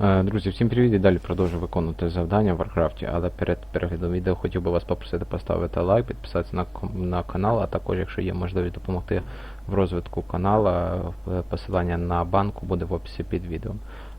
Е, Друзі, всім привіт і далі продовжую виконувати завдання в Варкрафті, але перед переглядом відео хотів би вас попросити поставити лайк, підписатися на, на канал, а також, якщо є можливість допомогти в розвитку канала, е, посилання на банку буде в описі під відео.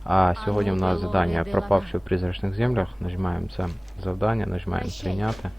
А сьогодні в нас завдання пропавши в призрачних землях. Нажимаємо це завдання, нажимаємо прийняти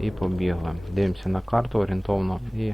і побігли. Дивимося на карту орієнтовно і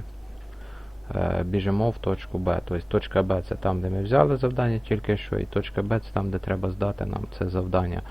біжимо в точку Б. Тобто точка Б це там, де ми взяли завдання тільки що, і точка Б це там, де треба здати нам це завдання.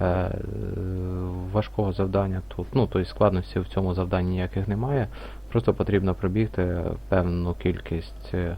Е, е, важкого завдання тут, ну тобто складності в цьому завданні ніяких немає. Просто потрібно пробігти певну кількість, е,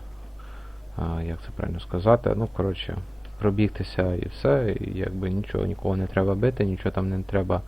як це правильно сказати, ну коротше, пробігтися і все, якби нічого нікого не треба бити, нічого там не треба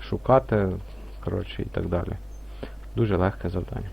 шукати, коротше, і так далі. Дуже легке завдання.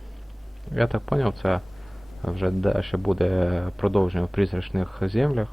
Я так поняв, це вже далі буде продовження в призрачних землях.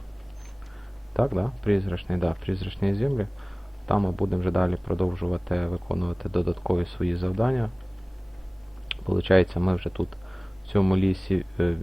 Так, да? Призрачний, да, призрачні землі. Там ми будемо вже далі продовжувати виконувати додаткові свої завдання. Получається, ми вже тут в цьому лісі, е, е,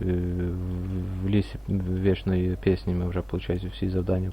в лісі вічної пісні ми вже, виходить, всі завдання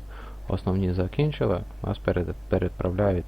основні закінчили. Нас переправляють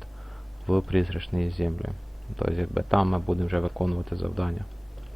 в призрачні землі. Тобто, якби там ми будемо вже виконувати завдання.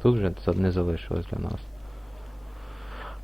Тут вже не залишилось для нас.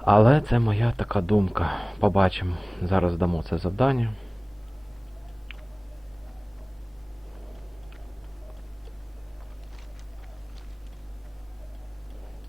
Але це моя така думка. Побачимо. Зараз дамо це завдання.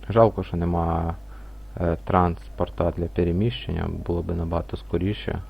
Жалко, що нема е, транспорта для переміщення, було б набагато скоріше.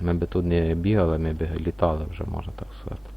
Ми б тут не бігали, ми б літали вже, можна так сказати.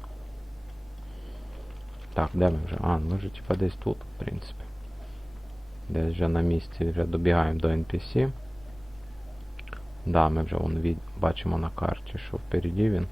Так, де ми вже? А, ми вже типа десь тут, в принципі. Десь вже на місці вже добігаємо до NPC. Да, ми вже вон від... бачимо на карті, що впереді він.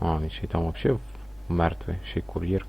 А, він ще й там взагалі мертвий, ще й кур'єр.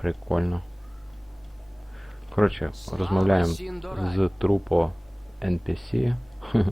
Прикольно. Коротше, розмовляємо з трупо NPC.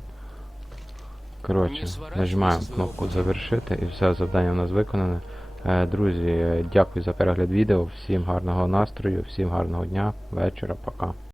Коротше, нажимаємо кнопку завершити і все завдання у нас виконане. Е, Друзі, е, дякую за перегляд відео. Всім гарного настрою, всім гарного дня, вечора, пока.